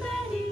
many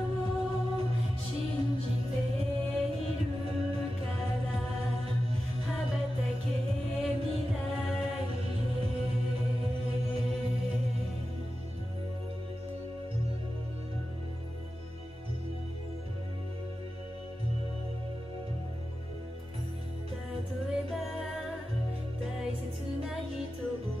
to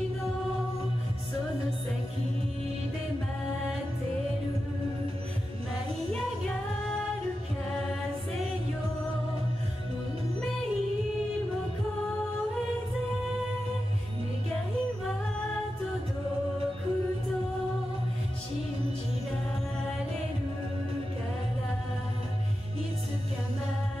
Yeah, man.